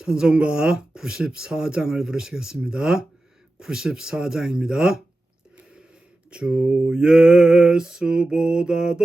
찬송가 94장을 부르시겠습니다. 94장입니다. 주 예수보다도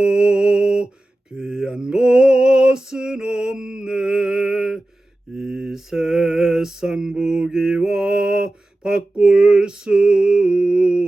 귀한 것은 없네. 이 세상 부귀와 바꿀 수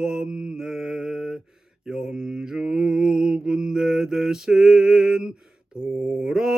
없네. 영주군 내 대신 돌아가신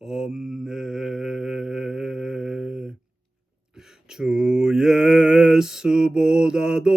없네. 주 예수보다도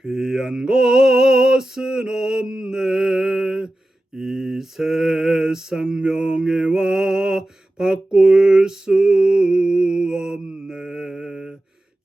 귀한 것은 없네. 이 세상 명예와 바꿀 수 없네.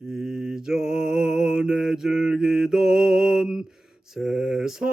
이전에 즐기던 세상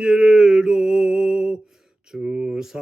일도 주사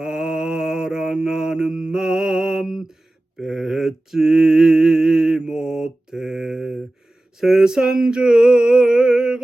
뺏지 못해. 세상 즐거움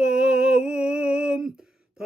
다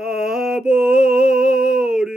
버리고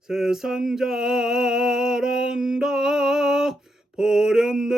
세상 자랑 다 버렸네.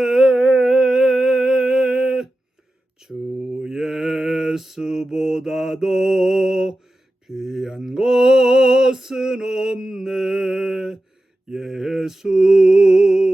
주 예수보다도 귀한 것은 없네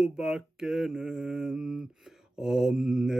예수밖에는 없네.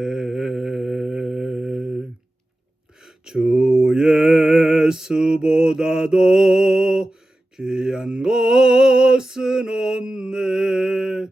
주 예수보다도 귀한 것은 없네.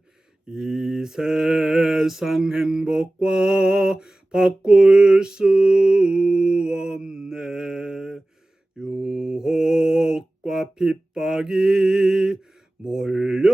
이 세상 행복과 바꿀 수 없네. 유혹과 핍박이 몰려와도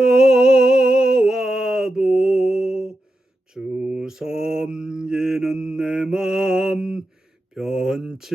주 섬기는 내 맘 변치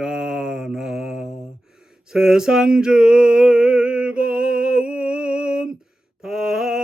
않아. 세상 즐거움 다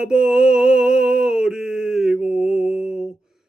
버리고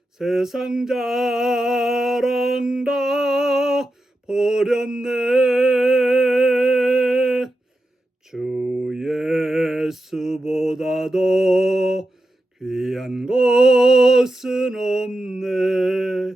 세상 자랑 다 버렸네 주 예수보다도 귀한 것은 없네.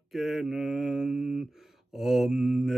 예수밖에는 없네.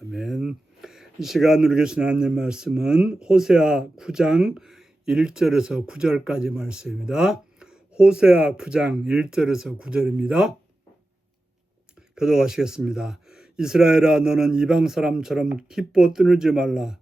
아멘. 이 시간 우리 교수님 하나님 말씀은 호세아 9장 1절에서 9절까지 말씀입니다. 호세아 9장 1절에서 9절입니다. 교도하시겠습니다 이스라엘아 너는 이방 사람처럼 기뻐 뜨늘지 말라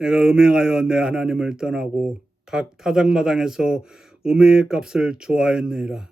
내가 음행하여 내 하나님을 떠나고 각 타작마당에서 음행의 값을 좋아했느니라.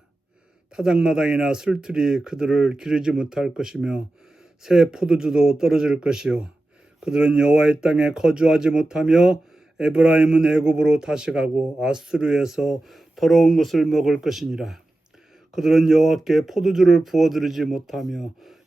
타작마당이나 술틀이 그들을 기르지 못할 것이며 새 포도주도 떨어질 것이요. 그들은 여호와의 땅에 거주하지 못하며 에브라임은 애굽으로 다시 가고 아수르에서 더러운 것을 먹을 것이니라. 그들은 여호와께 포도주를 부어드리지 못하며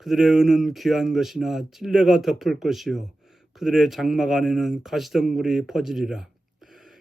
그들의 은은 귀한 것이나 찔레가 덮을 것이요 그들의 장막 안에는 가시덩굴이 퍼지리라.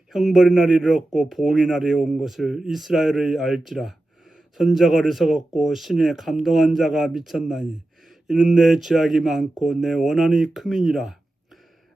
형벌의 날이 이르렀고 보응의 날이 온 것을 이스라엘의 알지라. 선자가 어리석었고 신의 감동한 자가 미쳤나니 이는 내 죄악이 많고 내 원한이 크민이라.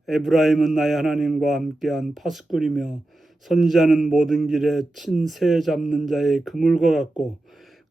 에브라임은 나의 하나님과 함께한 파수꾼이며 선지자는 모든 길에 친새 잡는 자의 그물과 같고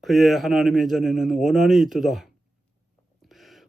그의 하나님의 전에는 원한이 있도다.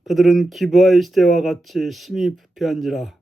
그들은 기부와의 시대와 같이 심히 부패한지라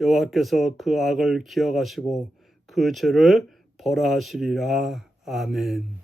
여호와께서 그 악을 기억하시고 그 죄를 벌하시리라. 아멘.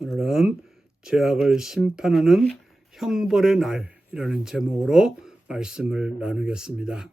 오늘은 죄악을 심판하는 형벌의 날이라는 제목으로 말씀을 나누겠습니다.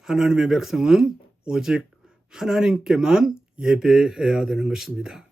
하나님의 백성은 오직 하나님께만 예배해야 되는 것입니다.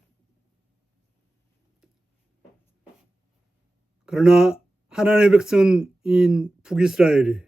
그러나 하나님의 백성인 북이스라엘이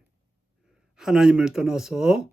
하나님을 떠나서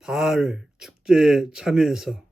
바알 축제에 참여해서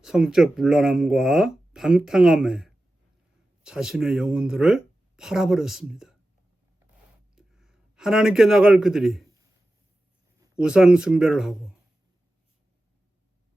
성적 불란함과 방탕함에 자신의 영혼들을 팔아버렸습니다. 하나님께 나갈 그들이 우상 숭배를 하고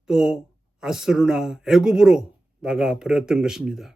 또 아스루나 애굽으로 나가 버렸던 것입니다.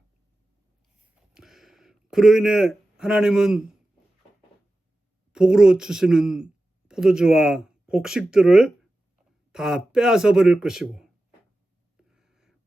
그로 인해 하나님은 복으로 주시는 포도주와 곡식들을 다 빼앗아 버릴 것이고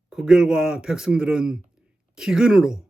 그 결과 백성들은 기근으로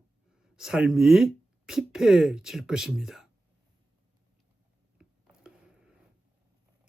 삶이 피폐해질 것입니다.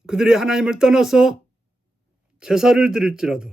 그들이 하나님을 떠나서 제사를 드릴지라도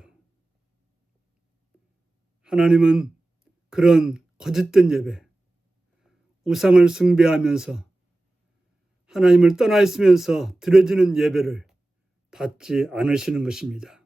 하나님은 그런 거짓된 예배, 우상을 숭배하면서 하나님을 떠나 있으면서 드려지는 예배를 받지 않으시는 것입니다.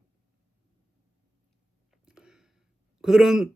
그들은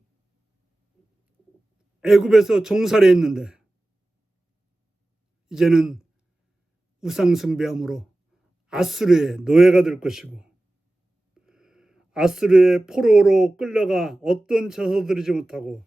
애굽에서 종살이 했는데 이제는 우상 숭배함으로 아수르의 노예가 될 것이고 아수르의 포로로 끌려가 어떤 제사 드리지 못하고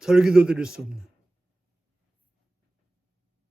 절기도 드릴 수 없는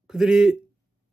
그들이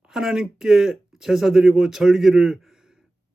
하나님께 제사 드리고 절기를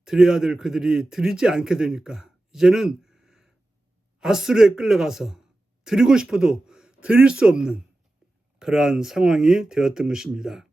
드려야 될 그들이 드리지 않게 되니까 이제는 아수르에 끌려가서 드리고 싶어도 드릴 수 없는 그러한 상황이 되었던 것입니다.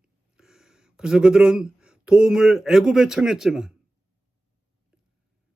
그래서 그들은 도움을 애굽에 청했지만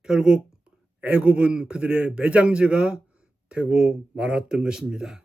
결국 애굽은 그들의 매장지가 되고 말았던 것입니다.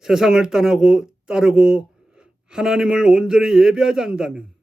세상을 떠나고 따르고 하나님을 온전히 예배하지 않는다면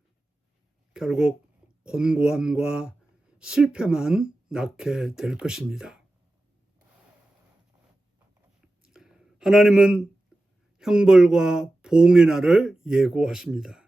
결국 곤고함과 실패만 낳게 될 것입니다. 하나님은 형벌과 보응의 날을 예고하십니다.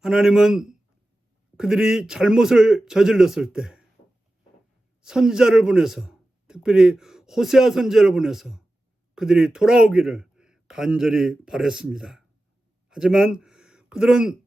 하나님은 그들이 잘못을 저질렀을 때 선지자를 보내서 특별히 호세아 선지자를 보내서 그들이 돌아오기를 간절히 바랬습니다. 하지만 그들은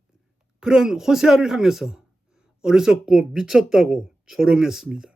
그런 호세아를 향해서 어리석고 미쳤다고 조롱했습니다.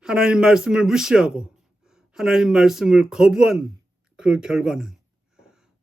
하나님 말씀을 무시하고 하나님 말씀을 거부한 그 결과는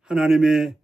하나님의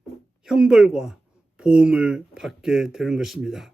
형벌과 보응을 받게 되는 것입니다.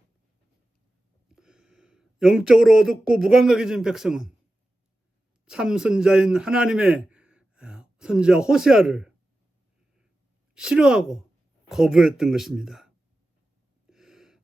영적으로 어둡고 무감각해진 백성은 참 선자인 하나님의 선지자 호세아를 싫어하고 거부했던 것입니다.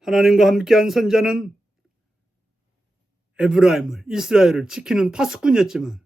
하나님과 함께한 선자는 에브라임을 이스라엘을 지키는 파수꾼이었지만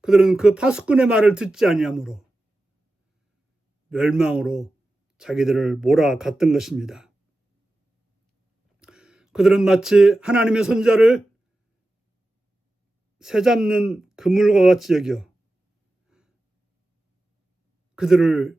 그들은 그 파수꾼의 말을 듣지 아니하므로 멸망으로 자기들을 몰아갔던 것입니다. 그들은 마치 하나님의 손자를 새 잡는 그물과 같이 여겨 그들을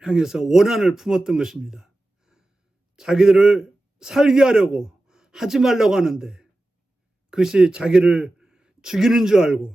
향해서 원한을 품었던 것입니다. 자기들을 살게 하려고 하지 말라고 하는데 그것이 자기를 죽이는 줄 알고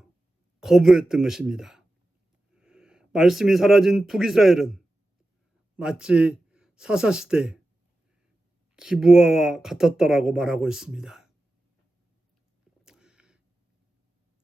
거부했던 것입니다. 말씀이 사라진 북이스라엘은 마치 사사시대 기부아와 같았다라고 말하고 있습니다.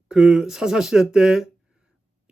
그 사사시대 때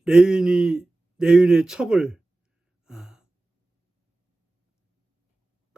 레윈이 레윈의 첩을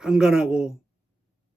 강간하고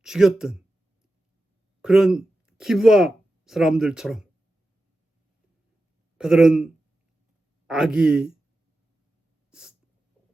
죽였던 그런 기부아 사람들처럼 그들은 악이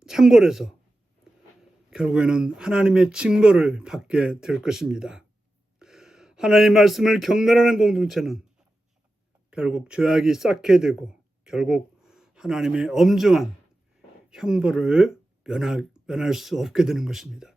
창궐해서 결국에는 하나님의 징벌을 받게 될 것입니다. 하나님 말씀을 경멸하는 공동체는 결국 죄악이 쌓게 되고 결국 하나님의 엄중한 형벌을 면할 수 없게 되는 것입니다.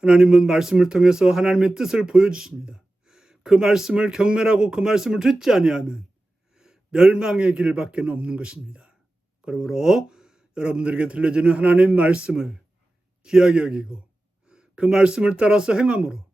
하나님은 말씀을 통해서 하나님의 뜻을 보여주십니다. 그 말씀을 경멸하고 그 말씀을 듣지 아니하면 멸망의 길밖에 없는 것입니다. 그러므로 여러분들에게 들려지는 하나님 말씀을 귀하게 여기고 그 말씀을 따라서 행함으로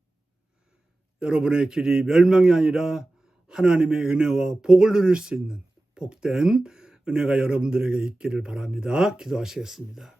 여러분의 길이 멸망이 아니라 하나님의 은혜와 복을 누릴 수 있는 복된 은혜가 여러분들에게 있기를 바랍니다. 기도하시겠습니다.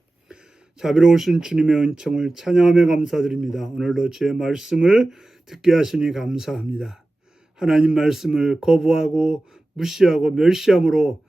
자비로우신 주님의 은총을 찬양하며 감사드립니다. 오늘도 주의 말씀을 듣게 하시니 감사합니다. 하나님 말씀을 거부하고 무시하고 멸시함으로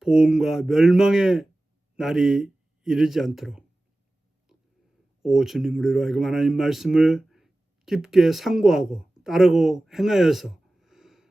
보험과 멸망의 날이 이르지 않도록 오 주님 우리로 하여금 하나님 말씀을 깊게 상고하고 따르고 행하여서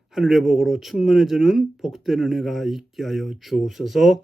하늘의 복으로 충만해지는 복된 은혜가 있게 하여 주옵소서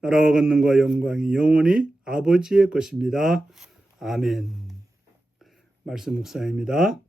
나라와 권능과 영광이 영원히 아버지의 것입니다. 아멘. 말씀 묵상입니다.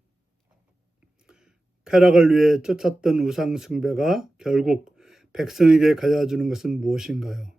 쾌락을 위해 쫓았던 우상 숭배가 결국 백성에게 가져주는 것은 무엇인가요?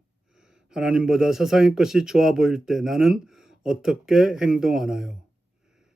하나님보다 세상의 것이 좋아 보일 때 나는 어떻게 행동하나요?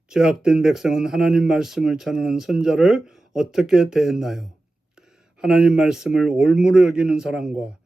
죄악된 백성은 하나님 말씀을 전하는 선자를 어떻게 대했나요? 하나님 말씀을 올무로 여기는 사람과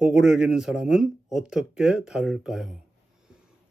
복으로 여기는 사람은 어떻게 다를까요?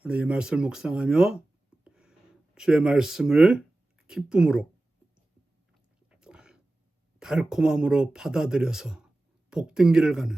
우리 이 말씀을 묵상하며 주의 말씀을 기쁨으로 달콤함으로 받아들여서 복된 길을 가는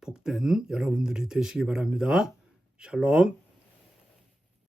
복된 여러분들이 되시기 바랍니다. 샬롬.